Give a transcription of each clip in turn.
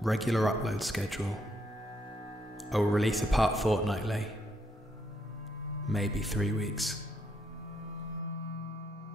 regular upload schedule. I will release a part fortnightly, maybe three weeks.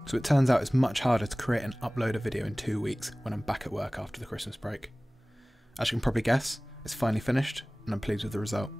So it turns out it's much harder to create and upload a video in two weeks when I'm back at work after the Christmas break. As you can probably guess, it's finally finished and I'm pleased with the result.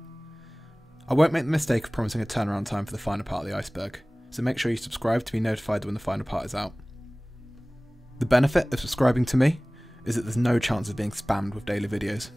I won't make the mistake of promising a turnaround time for the final part of the iceberg, so make sure you subscribe to be notified when the final part is out. The benefit of subscribing to me is that there's no chance of being spammed with daily videos.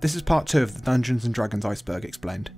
This is part 2 of the Dungeons & Dragons iceberg explained.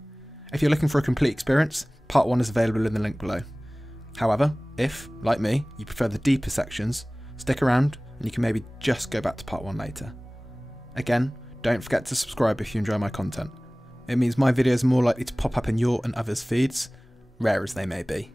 If you're looking for a complete experience, part 1 is available in the link below. However, if, like me, you prefer the deeper sections, stick around and you can maybe just go back to part 1 later. Again, don't forget to subscribe if you enjoy my content. It means my videos are more likely to pop up in your and others' feeds, rare as they may be.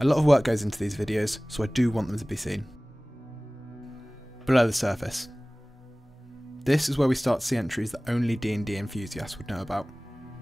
A lot of work goes into these videos, so I do want them to be seen. Below the surface. This is where we start to see entries that only D&D enthusiasts would know about,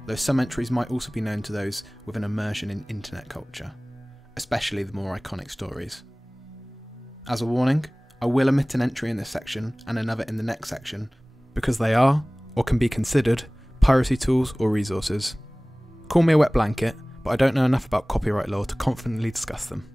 though some entries might also be known to those with an immersion in internet culture, especially the more iconic stories. As a warning, I will omit an entry in this section and another in the next section, because they are, or can be considered, piracy tools or resources. Call me a wet blanket, but I don't know enough about copyright law to confidently discuss them.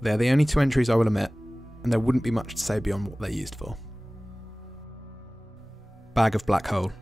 They are the only two entries I will omit, and there wouldn't be much to say beyond what they're used for. Bag of Black Hole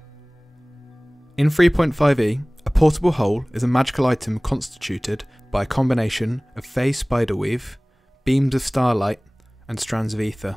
In 3.5e, a portable hole is a magical item constituted by a combination of phase spiderweave, beams of starlight, and strands of ether.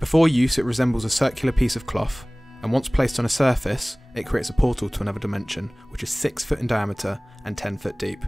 Before use it resembles a circular piece of cloth, and once placed on a surface, it creates a portal to another dimension, which is 6 foot in diameter and 10 foot deep.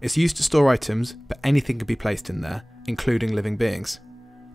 It's used to store items, but anything can be placed in there, including living beings.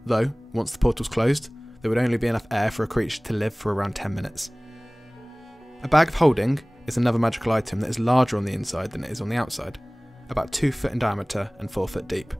Though, once the portal's closed, there would only be enough air for a creature to live for around 10 minutes. A bag of holding is another magical item that is larger on the inside than it is on the outside, about 2 foot in diameter and 4 foot deep.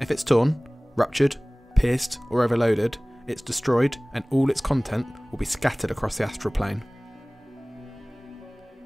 If it's torn, ruptured, pierced, or overloaded, it's destroyed and all its content will be scattered across the astral plane.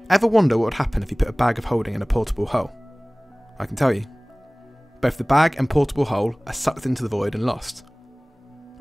Ever wonder what would happen if you put a bag of holding in a portable hole? I can tell you. Both the bag and portable hole are sucked into the void and lost.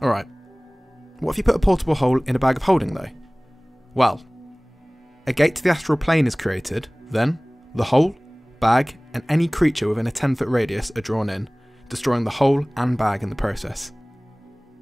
Alright. What if you put a portable hole in a bag of holding though? Well, a gate to the astral plane is created, then the hole, bag, and any creature within a 10 foot radius are drawn in, destroying the hole and bag in the process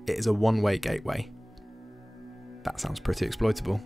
it is a one way gateway. That sounds pretty exploitable.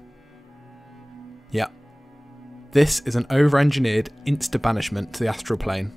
Yeah. This is an over engineered insta banishment to the astral plane.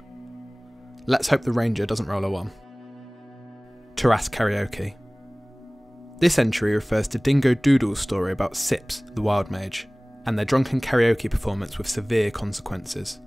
Let's hope the Ranger doesn't roll a 1. Tarrasque Karaoke. This entry refers to Dingo Doodle's story about Sips, the wild mage, and their drunken karaoke performance with severe consequences.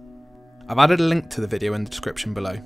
I've added a link to the video in the description below.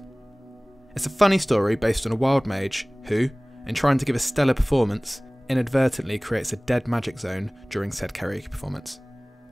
It's a funny story based on a wild mage who, in trying to give a stellar performance, inadvertently creates a dead magic zone during said karaoke performance,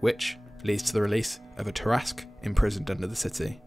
which leads to the release of a Tarrasque imprisoned under the city.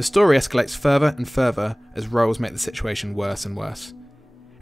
The story escalates further and further as rolls make the situation worse and worse.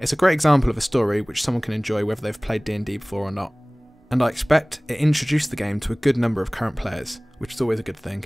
It's a great example of a story which someone can enjoy whether they've played D&D before or not, and I expect it introduced the game to a good number of current players, which is always a good thing.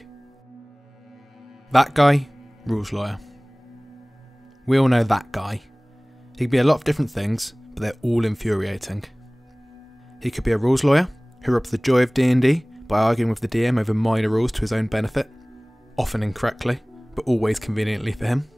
That guy, rules lawyer. We all know that guy. He could be a lot of different things, but they're all infuriating. He could be a rules lawyer who robs the joy of D&D by arguing with the DM over minor rules to his own benefit, often incorrectly, but always conveniently for him.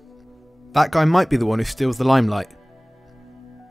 That guy might be the one who steals the limelight.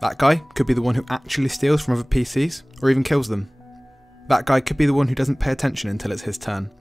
That guy could be the one who actually steals from other PCs, or even kills them. That guy could be the one who doesn't pay attention until it's his turn,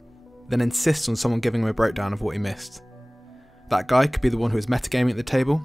then insists on someone giving him a breakdown of what he missed. That guy could be the one who is metagaming at the table,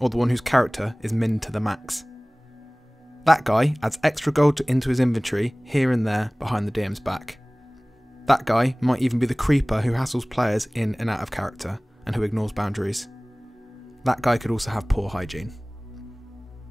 or the one whose character is min to the max. That guy adds extra gold into his inventory here and there behind the DM's back. That guy might even be the creeper who hassles players in and out of character and who ignores boundaries. That guy could also have poor hygiene.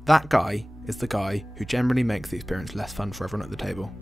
That guy is the guy who generally makes the experience less fun for everyone at the table.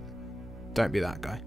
Don't be that guy.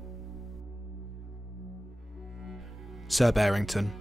Sir Bearington.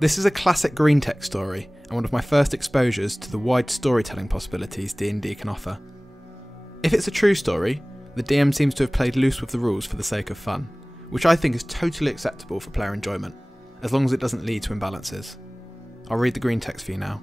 This is a classic green text story and one of my first exposures to the wide storytelling possibilities D&D can offer. If it's a true story, the DM seems to have played loose with the rules for the sake of fun, which I think is totally acceptable for player enjoyment, as long as it doesn't lead to imbalances. I'll read the green text for you now.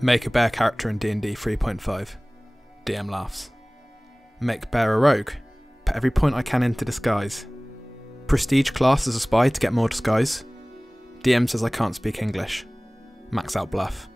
Make a bear character in D&D 3.5. DM laughs. Make bear a rogue. Put every point I can into disguise. Prestige class as a spy to get more disguise. DM says I can't speak English. Max out bluff.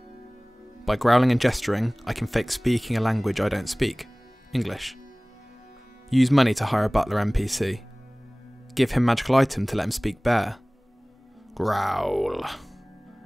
By growling and gesturing, I can fake speaking a language I don't speak. English. Use money to hire a butler NPC. Give him magical item to let him speak bear. Growl.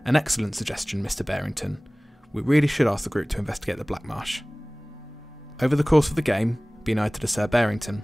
An excellent suggestion, Mr. Bearington. We really should ask the group to investigate the Black Marsh. Over the course of the game, be knighted to Sir Bearington.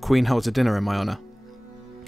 Queen holds a dinner in my honour.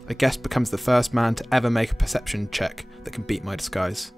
A guest becomes the first man to ever make a perception check that can beat my disguise.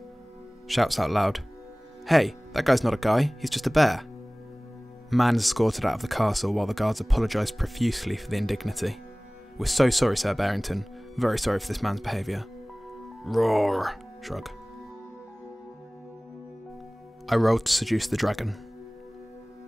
Shouts out loud, Hey, that guy's not a guy, he's just a bear. Man is escorted out of the castle while the guards apologise profusely for the indignity. We're so sorry, Sir Bearington. Very sorry for this man's behaviour. Roar. Shrug. I rolled to seduce the dragon.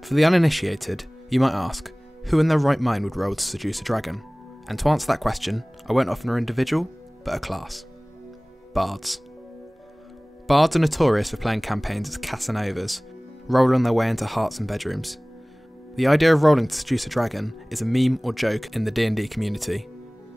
For the uninitiated, you might ask, who in their right mind would roll to seduce a dragon? And to answer that question, I won't offer an individual, but a class. Bards. Bards are notorious for playing campaigns as Casanovas, rolling their way into hearts and bedrooms. The idea of rolling to seduce a dragon is a meme or joke in the D&D community,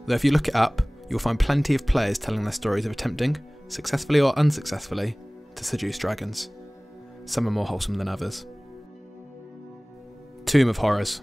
though if you look it up, you'll find plenty of players telling their stories of attempting, successfully or unsuccessfully, to seduce dragons. Some are more wholesome than others. Tomb of Horrors.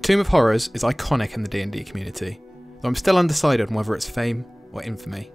Tomb of Horrors is iconic in the D&D community, though I'm still undecided on whether it's fame or infamy.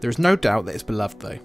There is no doubt that it's beloved though.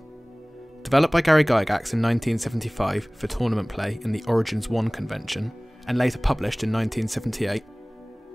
Developed by Gary Gygax in 1975 for tournament play in the Origins 1 convention, and later published in 1978,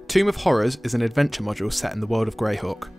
Tomb of Horrors is an adventure module set in the world of Greyhawk.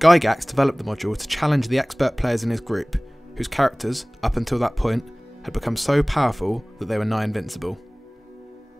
Gygax developed the module to challenge the expert players in his group, whose characters, up until that point, had become so powerful that they were nigh invincible.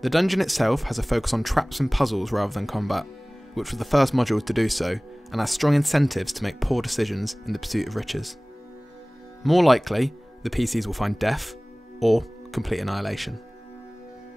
The dungeon itself has a focus on traps and puzzles rather than combat, which was the first module to do so, and has strong incentives to make poor decisions in the pursuit of riches. More likely, the PCs will find death, or complete annihilation.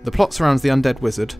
The plot surrounds the undead wizard,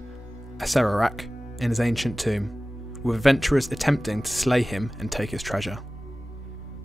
Acererak, in his ancient tomb, with adventurers attempting to slay him and take his treasure.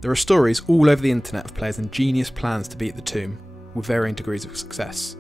There are stories all over the internet of players' ingenious plans to beat the tomb, with varying degrees of success.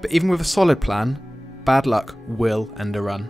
But even with a solid plan, bad luck will end a run.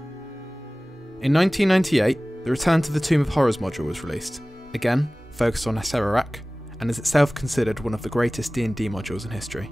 In 1998, the Return to the Tomb of Horrors module was released, again focused on Acererak, and is itself considered one of the greatest D&D modules in history.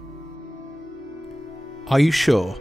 Are you sure?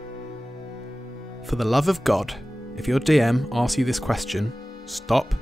For the love of God, if your DM asks you this question, stop,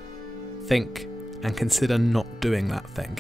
think, and consider not doing that thing.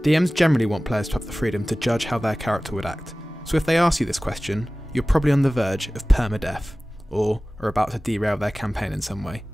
DMs generally want players to have the freedom to judge how their character would act, so if they ask you this question, you're probably on the verge of permadeath, or are about to derail their campaign in some way.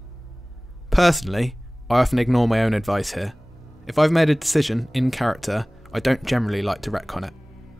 Personally, I often ignore my own advice here. If I've made a decision in character, I don't generally like to retcon it.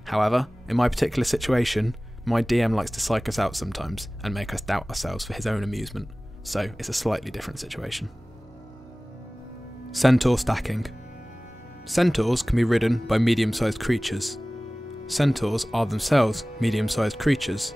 However, in my particular situation, my DM likes to psych us out sometimes and make us doubt ourselves for his own amusement, so it's a slightly different situation. Centaur stacking. Centaurs can be ridden by medium sized creatures. Centaurs are themselves medium sized creatures.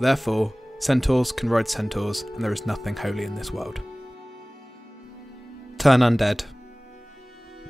Therefore, centaurs can ride centaurs, and there is nothing holy in this world. Turn undead.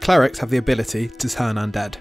Clerics have the ability to turn undead.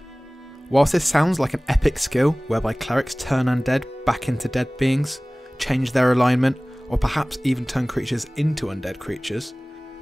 Whilst this sounds like an epic skill whereby clerics turn undead back into dead beings, change their alignment, or perhaps even turn creatures into undead creatures,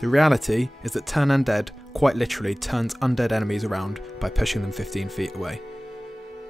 the reality is that Turn Undead quite literally turns undead enemies around by pushing them 15 feet away.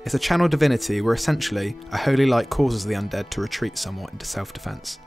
It's a channel divinity where essentially a holy light causes the undead to retreat somewhat into self defense.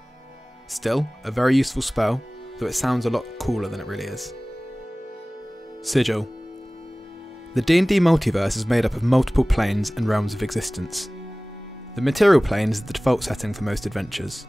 Still, a very useful spell, though it sounds a lot cooler than it really is. Sigil. The D&D multiverse is made up of multiple planes and realms of existence. The material plane is the default setting for most adventures,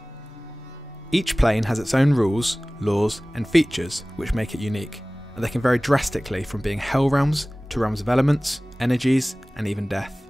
each plane has its own rules, laws, and features which make it unique, and they can vary drastically from being hell realms to realms of elements, energies, and even death.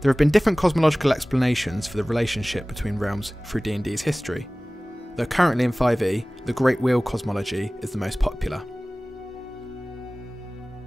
There have been different cosmological explanations for the relationship between realms through D&D's history, though currently in 5e, the Great Wheel cosmology is the most popular.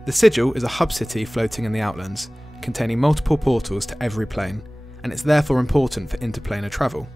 The Sigil is a hub city floating in the Outlands, containing multiple portals to every plane, and it's therefore important for interplanar travel.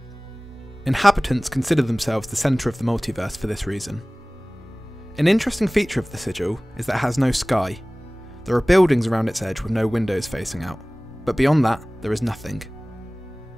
Inhabitants consider themselves the centre of the multiverse for this reason. An interesting feature of the sigil is that it has no sky. There are buildings around its edge with no windows facing out, but beyond that, there is nothing.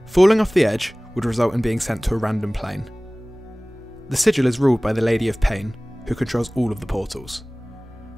Falling off the edge would result in being sent to a random plane. The sigil is ruled by the Lady of Pain, who controls all of the portals.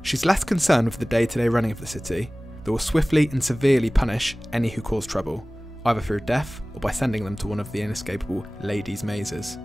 She's less concerned with the day to day running of the city, but will swiftly and severely punish any who cause trouble, either through death or by sending them to one of the inescapable Lady's mazes.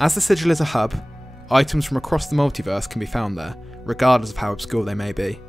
As the sigil is a hub, items from across the multiverse can be found there, regardless of how obscure they may be.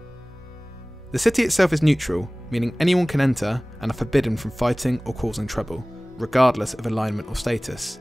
The city itself is neutral, meaning anyone can enter and are forbidden from fighting or causing trouble, regardless of alignment or status.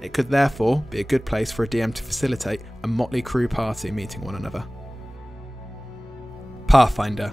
It could therefore be a good place for a DM to facilitate a motley crew party meeting one another. Pathfinder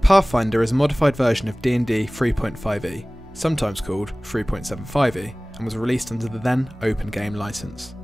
Pathfinder is a modified version of D&D 3.5e, sometimes called 3.75e, and was released under the then Open Game license.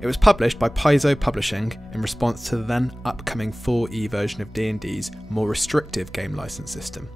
It was published by Paizo Publishing in response to the then upcoming 4e version of D&D's more restrictive game license system,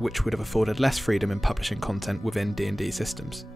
which would have afforded less freedom in publishing content within D&D systems.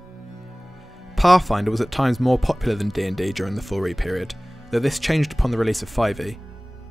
Pathfinder was at times more popular than D&D during the 4e period, though this changed upon the release of 5e.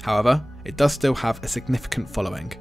However, it does still have a significant following.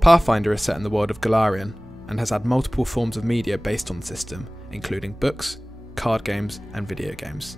Pathfinder is set in the world of Golarion, and has had multiple forms of media based on the system, including books, card games, and video games.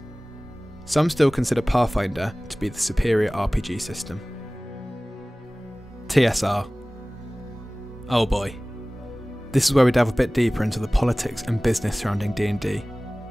Some still consider Pathfinder to be the superior RPG system. TSR. Oh boy. This is where we delve a bit deeper into the politics and business surrounding D&D,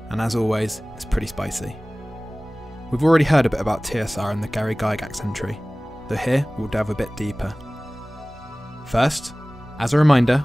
and as always, it's pretty spicy. We've already heard a bit about TSR in the Gary Gygax entry, though here we'll delve a bit deeper. First, as a reminder,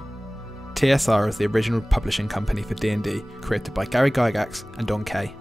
TSR is the original publishing company for D&D created by Gary Gygax and Don Kaye.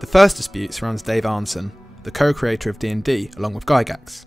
The first dispute surrounds Dave Arneson, the co-creator of D&D along with Gygax.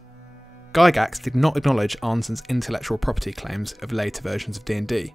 Gygax did not acknowledge Arneson's intellectual property claims of later versions of D&D,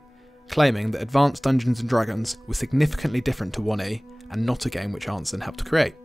claiming that Advanced Dungeons & Dragons was significantly different to 1E and not a game which Arneson helped to create.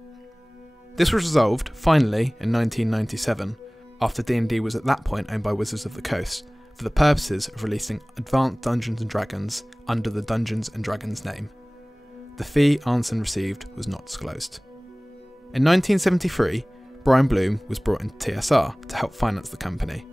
This was resolved, finally, in 1997, after D&D was at that point owned by Wizards of the Coast, for the purposes of releasing Advanced Dungeons & Dragons under the Dungeons & Dragons name. The fee Arneson received was not disclosed. In 1973, Brian Blume was brought into TSR to help finance the company.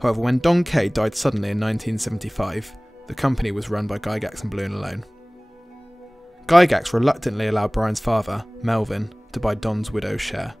However, when Don Kaye died suddenly in 1975, the company was run by Gygax and Blume alone. Gygax reluctantly allowed Brian's father, Melvin, to buy Don's widow's share,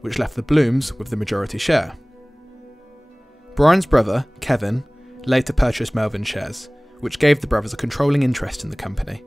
which left the Blumes with the majority share. Brian's brother, Kevin, later purchased Melvin's shares, which gave the brothers a controlling interest in the company.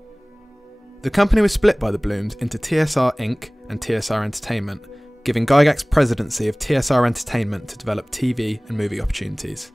The company was split by the Blumes into TSR Inc. and TSR Entertainment, giving Gygax presidency of TSR Entertainment to develop TV and movie opportunities.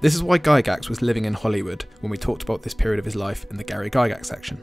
This is why Gygax was living in Hollywood when we talked about this period of his life in the Gary Gygax section.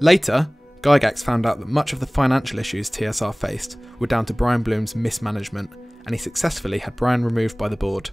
Later, Gygax found out that much of the financial issues TSR faced were down to Brian Blume's mismanagement, and he successfully had Brian removed by the board.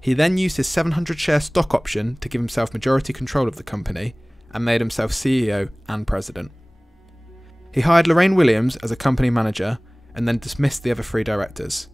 He then used his 700 share stock option to give himself majority control of the company and made himself CEO and president. He hired Lorraine Williams as a company manager and then dismissed the other three directors.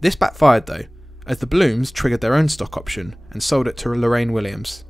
This backfired though, as the Blumes triggered their own stock option and sold it to Lorraine Williams,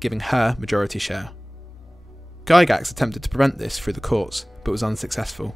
giving her majority share. Gygax attempted to prevent this through the courts, but was unsuccessful.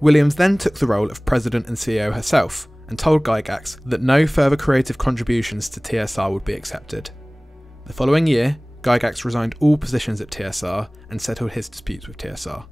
Williams then took the role of president and CEO herself and told Gygax that no further creative contributions to TSR would be accepted. The following year, Gygax resigned all positions at TSR and settled his disputes with TSR,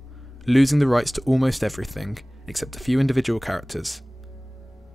losing the rights to almost everything except a few individual characters.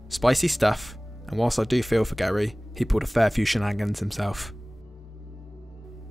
Spicy stuff, and whilst I do feel for Gary, he pulled a fair few shenanigans himself.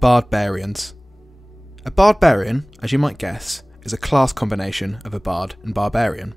Bardbarians. A bardbarian, as you might guess, is a class combination of a bard and barbarian.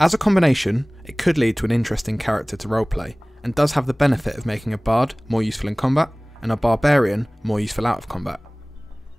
As a combination, it could lead to an interesting character to roleplay, and does have the benefit of making a bard more useful in combat and a barbarian more useful out of combat.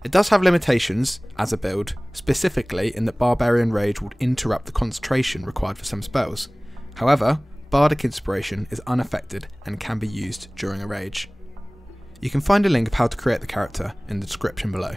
It does have limitations, as a build, specifically in that Barbarian Rage would interrupt the concentration required for some spells. However, Bardic Inspiration is unaffected and can be used during a rage. You can find a link of how to create the character in the description below.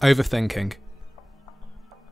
Overthinking.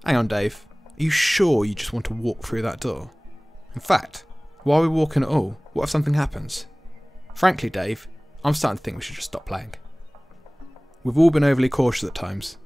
Hang on, Dave. Are you sure you just want to walk through that door? In fact, why are we walking at all? What if something happens? Frankly, Dave, I'm starting to think we should just stop playing. We've all been overly cautious at times.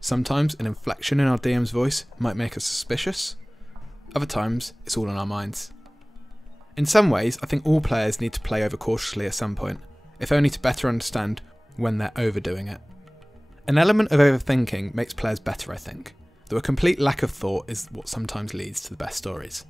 Sometimes an inflection in our DM's voice might make us suspicious. Other times, it's all in our minds. In some ways, I think all players need to play overcautiously at some point, if only to better understand when they're overdoing it. An element of overthinking makes players better, I think, though a complete lack of thought is what sometimes leads to the best stories.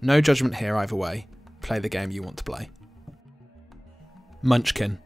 No judgment here either way, play the game you want to play. Munchkin.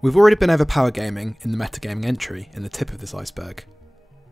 We've already been over power gaming in the metagaming entry in the tip of this iceberg.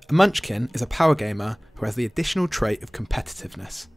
A munchkin is a power gamer who has the additional trait of competitiveness.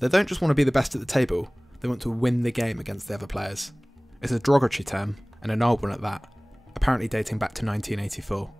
They don't just want to be the best at the table, they want to win the game against the other players. It's a derogatory term, and an old one at that, apparently dating back to 1984.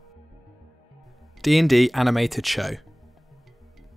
D&D animated show.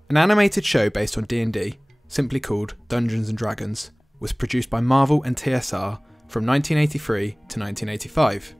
An animated show based on D&D, simply called Dungeons and Dragons, was produced by Marvel and TSR from 1983 to 1985.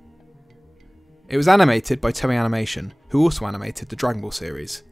It was animated by Toei Animation, who also animated the Dragon Ball series.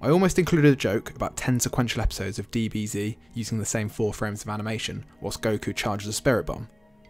I almost included a joke about 10 sequential episodes of DBZ using the same 4 frames of animation whilst Goku charges a spirit bomb,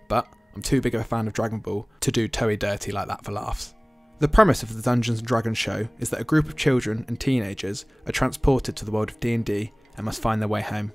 but I'm too big of a fan of Dragon Ball to do Toei dirty like that for laughs. The premise of the Dungeons Dragons show is that a group of children and teenagers are transported to the world of D&D and must find their way home.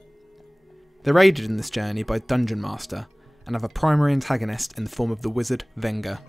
They're aided in this journey by Dungeon Master and have a primary antagonist in the form of the wizard Venger.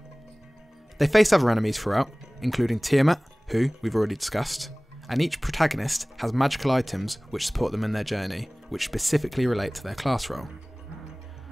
They face other enemies throughout, including Tiamat, who we've already discussed, and each protagonist has magical items which support them in their journey, which specifically relate to their class role.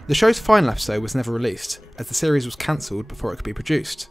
The show's final episode was never released, as the series was cancelled before it could be produced.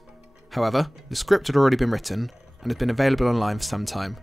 However, the script had already been written and had been available online for some time.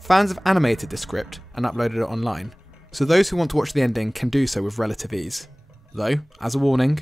Fans have animated the script and uploaded it online, so those who want to watch the ending can do so with relative ease. Though, as a warning,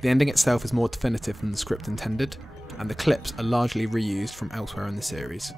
the ending itself is more definitive than the script intended, and the clips are largely reused from elsewhere in the series.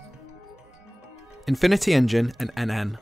Infinity Engine and NN.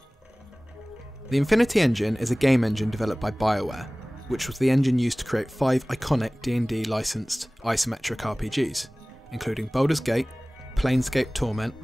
The Infinity Engine is a game engine developed by BioWare, which was the engine used to create five iconic D&D licensed isometric RPGs, including Baldur's Gate, Planescape Torment,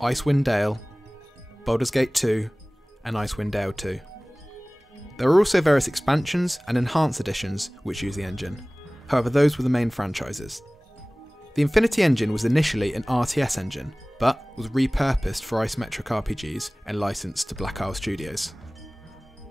Icewind Dale, Baldur's Gate 2, and Icewind Dale 2. There are also various expansions and enhanced editions which use the engine, however those were the main franchises. The Infinity Engine was initially an RTS engine, but was repurposed for isometric RPGs and licensed to Black Isle Studios.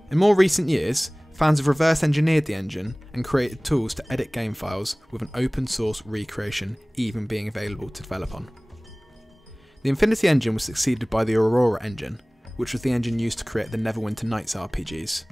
In more recent years, fans have reverse engineered the engine and created tools to edit game files with an open source recreation even being available to develop on. The Infinity Engine was succeeded by the Aurora engine, which was the engine used to create the Neverwinter Nights RPGs.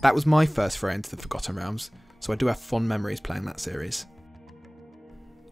That was my first foray into the Forgotten Realms, so I do have fond memories playing that series.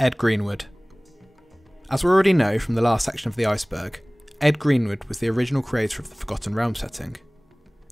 Ed Greenwood. As we already know from the last section of the iceberg, Ed Greenwood was the original creator of the Forgotten Realms setting.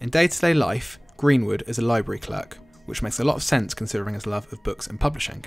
In day to day life, Greenwood is a library clerk, which makes a lot of sense considering his love of books and publishing.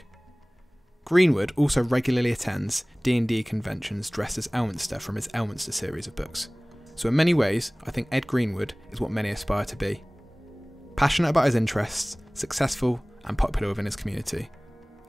Greenwood also regularly attends D&D conventions dressed as Elminster from his Elminster series of books. So in many ways, I think Ed Greenwood is what many aspire to be. Passionate about his interests, successful and popular within his community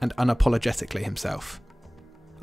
and unapologetically himself.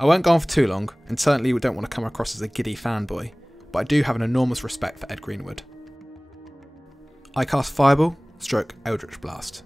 I won't go on for too long, and certainly don't want to come across as a giddy fanboy, but I do have an enormous respect for Ed Greenwood. I cast Fireball, stroke Eldritch Blast.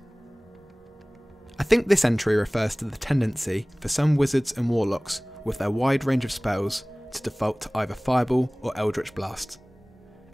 I think this entry refers to the tendency for some wizards and warlocks with their wide range of spells to default to either Fireball or Eldritch Blast.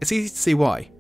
It's easy to see why.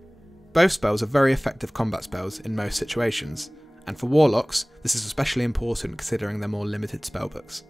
Both spells are very effective combat spells in most situations, and for Warlocks, this is especially important considering their more limited spellbooks.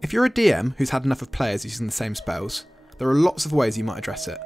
If you're a DM who's had enough of players using the same spells, there are lots of ways you might address it.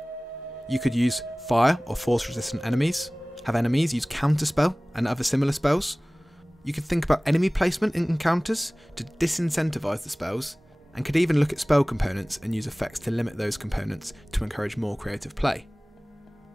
You could use fire or force resistant enemies, have enemies use counterspell and other similar spells. You could think about enemy placement in encounters to disincentivize the spells, and could even look at spell components and use effects to limit those components to encourage more creative play.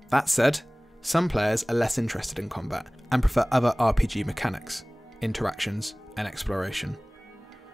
That said, some players are less interested in combat and prefer other RPG mechanics, interactions, and exploration.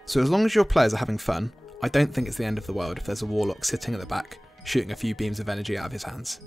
So as long as your players are having fun, I don't think it's the end of the world if there's a warlock sitting at the back, shooting a few beams of energy out of his hands.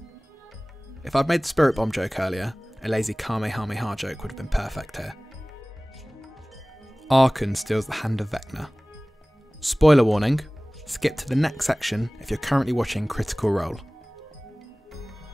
If I'd made the spirit bomb joke earlier, a lazy Kamehameha joke would have been perfect here. Arkhan steals the hand of Vecna. Spoiler warning, skip to the next section if you're currently watching Critical Role.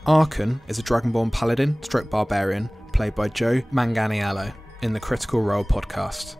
Arkhan is a Dragonborn paladin stroke barbarian played by Joe Manganiello in the Critical Role podcast.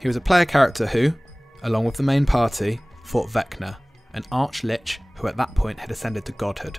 He was a player character who, along with the main party, fought Vecna, an arch lich who at that point had ascended to godhood.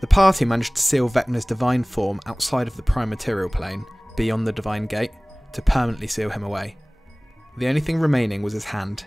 The party managed to seal Vecna's divine form outside of the prime material plane, beyond the divine gate, to permanently seal him away. The only thing remaining was his hand.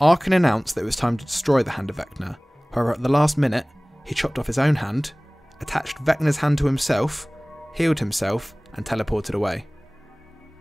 Arkhan announced that it was time to destroy the hand of Vecna, however at the last minute, he chopped off his own hand, attached Vecna's hand to himself, healed himself, and teleported away.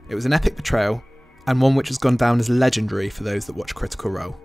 It was an epic betrayal, and one which has gone down as legendary for those that watch Critical Role.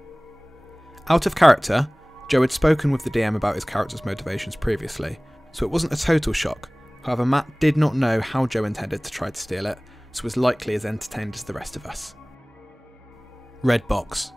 Out of character, Joe had spoken with the DM about his character's motivations previously, so it wasn't a total shock. However, Matt did not know how Joe intended to try to steal it, so was likely as entertained as the rest of us. Red Box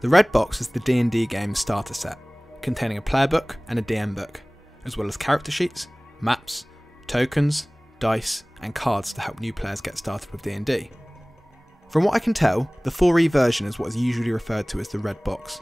The Red Box is the D&D game starter set, containing a player book and a DM book, as well as character sheets, maps, tokens, dice, and cards to help new players get started with D&D. From what I can tell, the 4e version is what is usually referred to as the Red Box.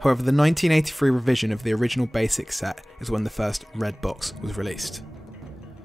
However, the 1983 revision of the original basic set is when the first Red Box was released.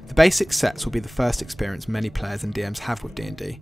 The basic sets will be the first experience many players and DMs have with D&D,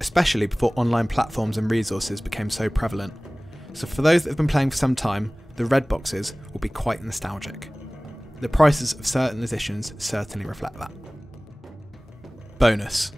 especially before online platforms and resources became so prevalent. So for those that have been playing for some time, the red boxes will be quite nostalgic. The prices of certain editions certainly reflect that. Bonus.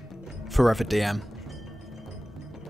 Forever DM.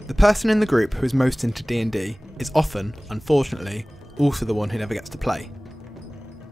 The person in the group who is most into D&D is often, unfortunately, also the one who never gets to play.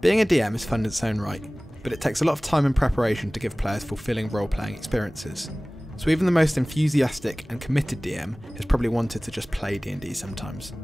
Being a DM is fun in its own right, but it takes a lot of time and preparation to give players fulfilling role-playing experiences. So even the most enthusiastic and committed DM has probably wanted to just play D&D sometimes.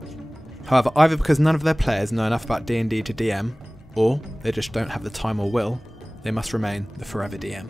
However, either because none of their players know enough about D&D to DM, or they just don't have the time or will, they must remain the forever DM.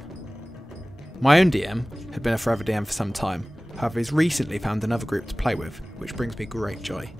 My own DM had been a forever DM for some time, However, he's recently found another group to play with, which brings me great joy.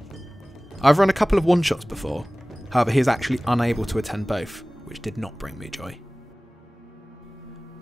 I've run a couple of one shots before, however, he is actually unable to attend both, which did not bring me joy.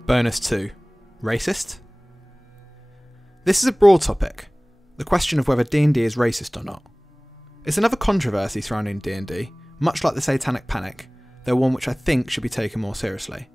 Bonus 2 Racist? This is a broad topic, the question of whether D&D is racist or not. It's another controversy surrounding D&D, much like the Satanic Panic, though one which I think should be taken more seriously.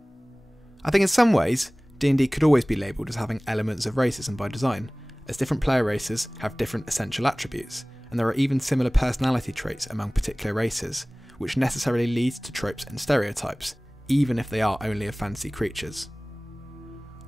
I think in some ways, D&D could always be labelled as having elements of racism by design, as different player races have different essential attributes, and there are even similar personality traits among particular races, which necessarily leads to tropes and stereotypes, even if they are only of fantasy creatures.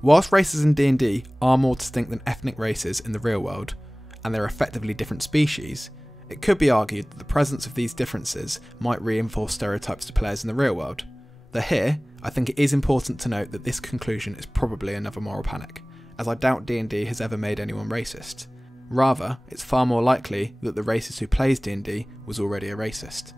Whilst races in D&D are more distinct than ethnic races in the real world, and they're effectively different species, it could be argued that the presence of these differences might reinforce stereotypes to players in the real world. Though here, I think it is important to note that this conclusion is probably another moral panic as I doubt D&D has ever made anyone racist. Rather, it's far more likely that the racist who plays D&D was already a racist.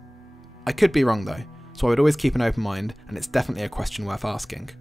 I could be wrong though, so I would always keep an open mind and it's definitely a question worth asking.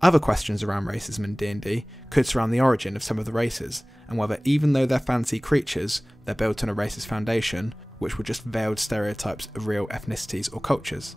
Other questions around racism in D&D could surround the origin of some of the races and whether even though they're fancy creatures, they're built on a racist foundation which were just veiled stereotypes of real ethnicities or cultures.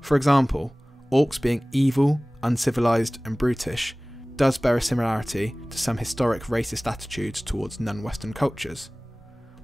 For example, orcs being evil, uncivilized and brutish does bear a similarity to some historic racist attitudes towards non-Western cultures.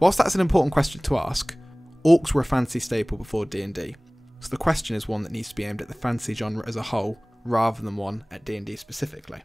Whilst that's an important question to ask, orcs were a fantasy staple before D&D, so the question is one that needs to be aimed at the fantasy genre as a whole, rather than one at D&D specifically.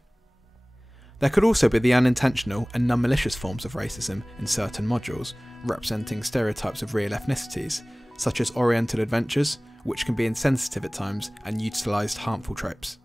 There could also be the unintentional and non-malicious forms of racism in certain modules, representing stereotypes of real ethnicities, such as Oriental adventures, which can be insensitive at times and utilised harmful tropes.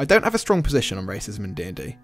I don't have a strong position on racism in D&D.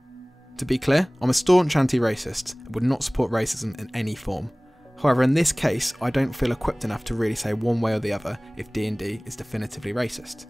To be clear, I'm a staunch anti-racist and would not support racism in any form. However, in this case, I don't feel equipped enough to really say one way or the other if D&D is definitively racist.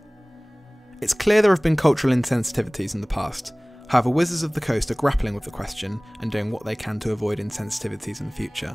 It's clear there have been cultural insensitivities in the past, however Wizards of the Coast are grappling with the question and doing what they can to avoid insensitivities in the future.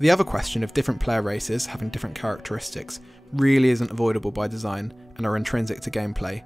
The other question of different player races having different characteristics really isn't avoidable by design and are intrinsic to gameplay,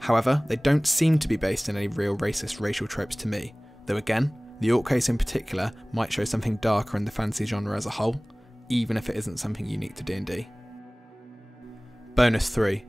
However, they don't seem to be based in any real racist racial tropes to me, though again, the Orc case in particular might show something darker in the fantasy genre as a whole, even if it isn't something unique to D&D. Bonus 3.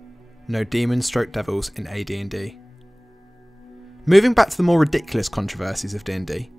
No demons stroke devils in AD&D. Moving back to the more ridiculous controversies of D&D,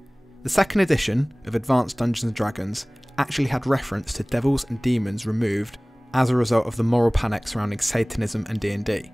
the second edition of Advanced Dungeons & Dragons actually had reference to devils and demons removed as a result of the moral panic surrounding Satanism and D&D.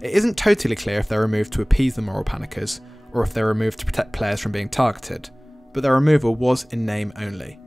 It isn't totally clear if they're removed to appease the moral panickers, or if they're removed to protect players from being targeted, but their removal was in name only.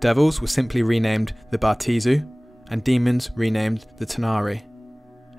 Devils were simply renamed the Baatezu, and demons renamed the Tanar'ri.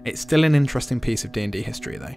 It's still an interesting piece of D&D history though.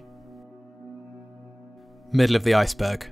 Middle of the iceberg.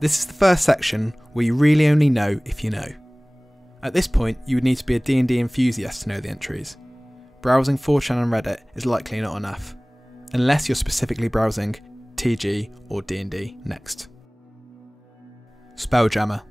This is the first section where you really only know if you know. At this point, you would need to be a D&D enthusiast to know the entries. Browsing 4chan and Reddit is likely not enough, unless you're specifically browsing TG or D&D next. Spelljammer.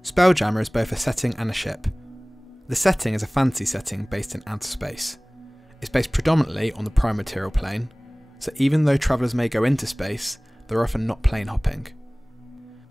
Spelljammer is both a setting and a ship. The setting is a fantasy setting based in outer space. It's based predominantly on the prime material plane, so even though travellers may go into space, they're often not plane hopping.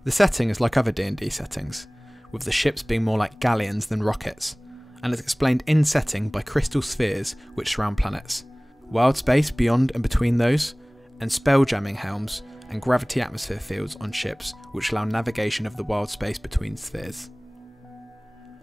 The setting is like other D&D settings, with the ships being more like galleons than rockets, and is explained in setting by crystal spheres which surround planets, wild space beyond and between those, and spell jamming helms and gravity atmosphere fields on ships which allow navigation of the wild space between spheres.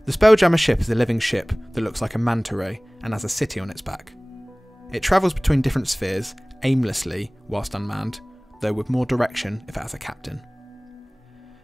The Spelljammer ship is a living ship that looks like a manta ray and has a city on its back. It travels between different spheres aimlessly whilst unmanned, though with more direction if it has a captain.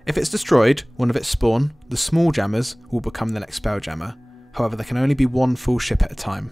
If it's destroyed, one of its spawn, the small jammers will become the next spelljammer, however there can only be one full ship at a time.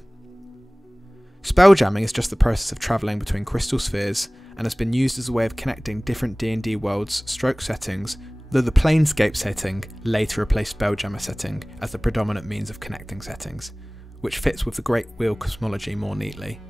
Spelljamming is just the process of travelling between crystal spheres and has been used as a way of connecting different D&D worlds stroke settings, though the Planescape setting later replaced Spelljammer setting as the predominant means of connecting settings, which fits with the Great Wheel cosmology more neatly.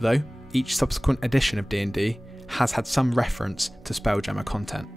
Though, each subsequent edition of D&D has had some reference to Spelljammer content.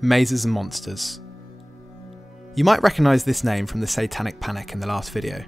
Mazes and Monsters You might recognise this name from the Satanic Panic in the last video.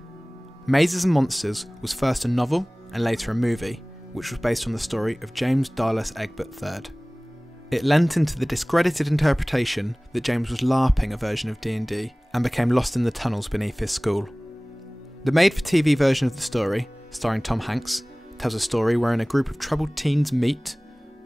Mazes and Monsters was first a novel and later a movie, which was based on the story of James Dallas Egbert III. It lent into the discredited interpretation that James was LARPing a version of D&D and became lost in the tunnels beneath his school. The made-for-TV version of the story, starring Tom Hanks, tells a story wherein a group of troubled teens meet,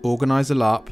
organise a LARP,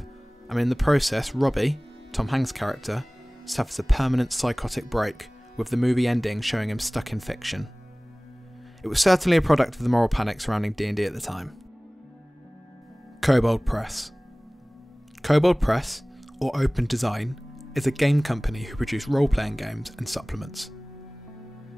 and in the process, Robbie, Tom Hanks' character, suffers a permanent psychotic break, with the movie ending showing him stuck in fiction. It was certainly a product of the moral panic surrounding D&D at the time. Kobold Press Kobold Press, or Open Design, is a game company who produce role-playing games and supplements.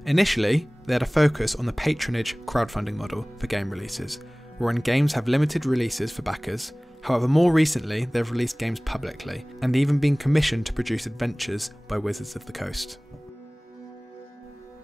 Initially, they had a focus on the patronage crowdfunding model for game releases, wherein games have limited releases for backers, however more recently they've released games publicly, and even been commissioned to produce adventures by Wizards of the Coast.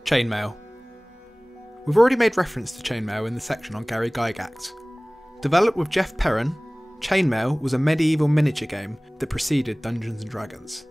Chainmail We've already made reference to Chainmail in the section on Gary Gygax, Developed with Jeff Perren, Chainmail was a medieval miniature game that preceded Dungeons & Dragons.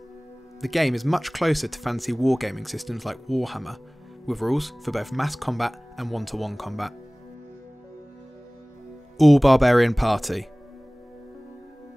The game is much closer to fancy wargaming systems like Warhammer, with rules for both mass combat and one-to-one combat. All Barbarian Party.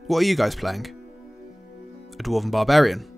What are you guys playing? A Dwarven Barbarian.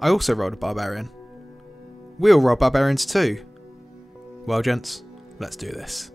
I also rolled a Barbarian. We all roll Barbarians too. Well gents, let's do this.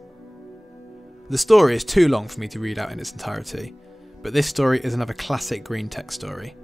The story is too long for me to read out in its entirety, but this story is another classic green text story.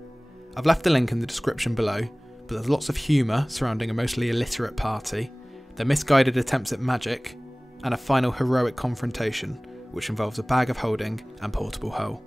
I've left a link in the description below, but there's lots of humour surrounding a mostly illiterate party, their misguided attempts at magic, and a final heroic confrontation, which involves a bag of holding and portable hole.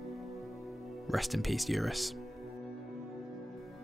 Rest in peace, Eurus.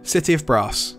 City of Brass.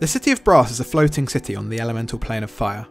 The City of Brass is a floating city on the elemental plane of fire.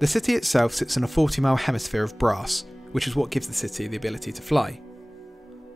The city itself sits in a 40 mile hemisphere of brass, which is what gives the city the ability to fly.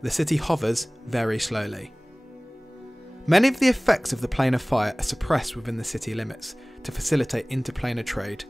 The city hovers very slowly. Many of the effects of the plane of fire are suppressed within the city limits to facilitate interplanar trade.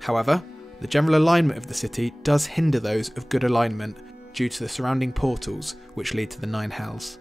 However, the general alignment of the city does hinder those of good alignment due to the surrounding portals which lead to the Nine Hells.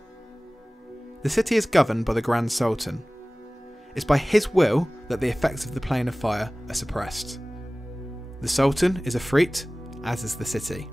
The city is governed by the Grand Sultan. It's by his will that the effects of the plane of fire are suppressed. The Sultan is Efreet as is the city.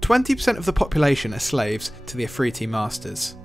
20% of the population are slaves to the Efreeti masters.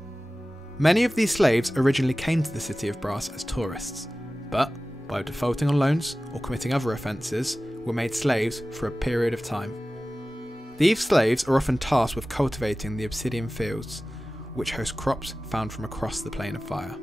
Many of these slaves originally came to the city of Brass as tourists, but by defaulting on loans or committing other offences, were made slaves for a period of time. These slaves are often tasked with cultivating the obsidian fields, which host crops found from across the plane of fire.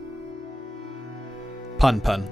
Pun pun.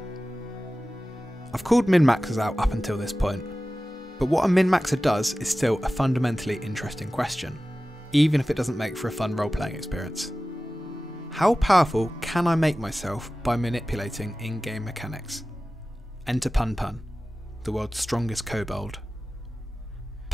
I've called min-maxers out up until this point, but what a min-maxer does is still a fundamentally interesting question, even if it doesn't make for a fun role-playing experience. How powerful can I make myself by manipulating in-game mechanics? enter Pun Pun, the world's strongest kobold.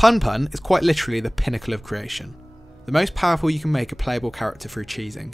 Pun Pun is quite literally the pinnacle of creation, the most powerful you can make a playable character through cheesing.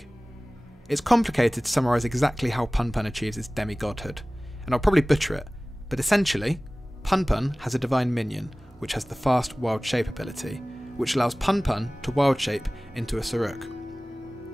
It's complicated to summarise exactly how Pun Pun achieves its demigodhood, and I'll probably butcher it, but essentially, Pun Pun has a divine minion, which has the fast wild shape ability, which allows Pun Pun to wild shape into a Sarrukh.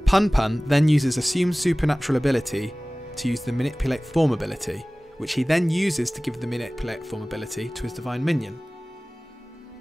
Pun Pun then uses assumed supernatural ability to use the manipulate form ability, which he then uses to give the manipulate form ability to his divine minion.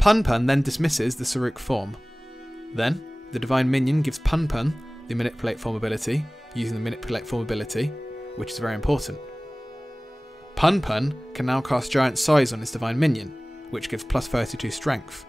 Pun Pun then dismisses the Sarrukh form. Then, the divine minion gives Pun Pun the manipulate form ability, using the manipulate form ability, which is very important. Pun Pun can now cast giant size on his divine minion, which gives plus 32 strength.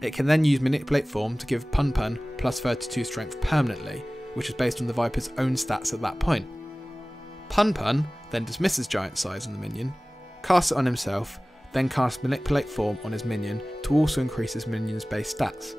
It can then use manipulate form to give Pun Pun plus 32 strength permanently, which is based on the Viper's own stats at that point. Pun Pun then dismisses giant size on the minion, casts it on himself, then cast manipulate form on his minion to also increase his minion's base stats.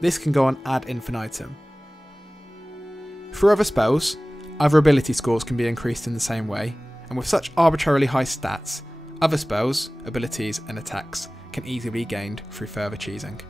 This can go on ad infinitum. For other spells, other ability scores can be increased in the same way, and with such arbitrarily high stats, other spells, abilities, and attacks can easily be gained through further cheesing.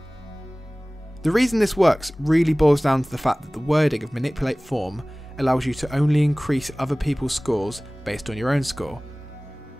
The reason this works really boils down to the fact that the wording of manipulate form allows you to only increase other people's scores based on your own score.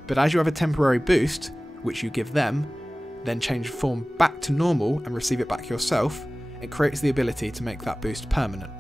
But as you have a temporary boost, which you give them, then change form back to normal and receive it back yourself, it creates the ability to make that boost permanent.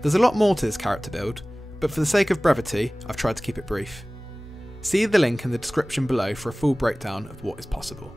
There's a lot more to this character build, but for the sake of brevity, I've tried to keep it brief. See the link in the description below for a full breakdown of what is possible.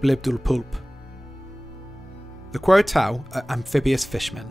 Blibdoolpoolp The Kuo-toa are amphibious fishmen.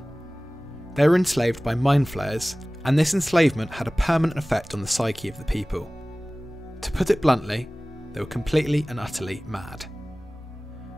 They were enslaved by mind flayers, and this enslavement had a permanent effect on the psyche of the people. To put it bluntly, they were completely and utterly mad.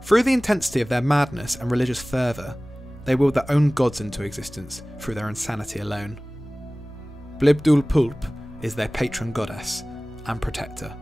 Through the intensity of their madness and religious fervour, they willed their own gods into existence through their insanity alone. Blibdoolpoolp is their patron goddess and protector.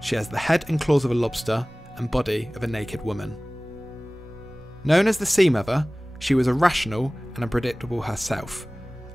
She has the head and claws of a lobster and body of a naked woman. Known as the Sea Mother, she was irrational and unpredictable herself,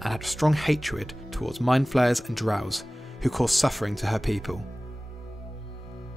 and had a strong hatred towards mind flayers and drows who caused suffering to her people.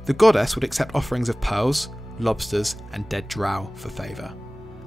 The goddess would accept offerings of pearls, lobsters, and dead drow for favour,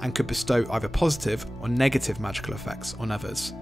and could bestow either positive or negative magical effects on others.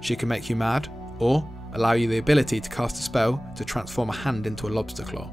She can make you mad, or allow you the ability to cast a spell to transform a hand into a lobster claw.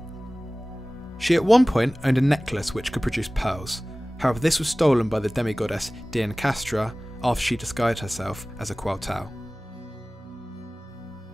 She at one point owned a necklace which could produce pearls, however this was stolen by the demigoddess Diancastra after she disguised herself as a Kuo-toa.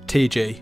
TG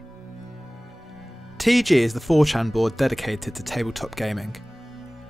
TG is the 4chan board dedicated to tabletop gaming.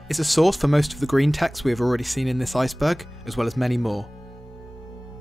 It's a source for most of the green text we have already seen in this iceberg, as well as many more.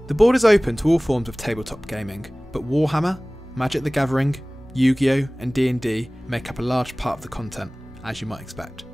The board is open to all forms of tabletop gaming, but Warhammer, Magic the Gathering, Yu-Gi-Oh and D&D make up a large part of the content, as you might expect.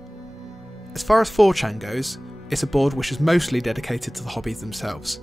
As far as 4chan goes, it's a board which is mostly dedicated to the hobbies themselves.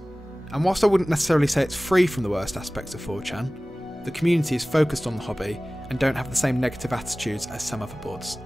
And whilst I wouldn't necessarily say it's free from the worst aspects of 4chan, the community is focused on the hobby and don't have the same negative attitudes as some other boards.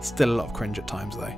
Still a lot of cringe at times though.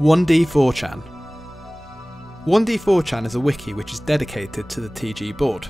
1D4chan 1D4chan is a wiki which is dedicated to the TG board.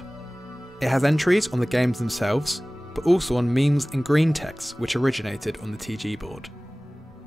It has entries on the games themselves, but also on memes and green text which originated on the TG board.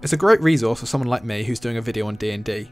It's a great resource for someone like me who's doing a video on D&D.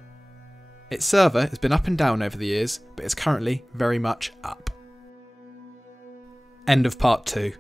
Its server has been up and down over the years, but is currently very much up. End of part 2.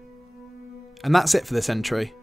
And that's it for this entry.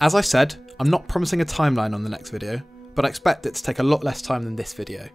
As I said, I'm not promising a timeline on the next video, but I expect it to take a lot less time than this video.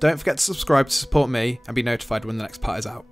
Don't forget to subscribe to support me and be notified when the next part is out.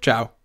Ciao.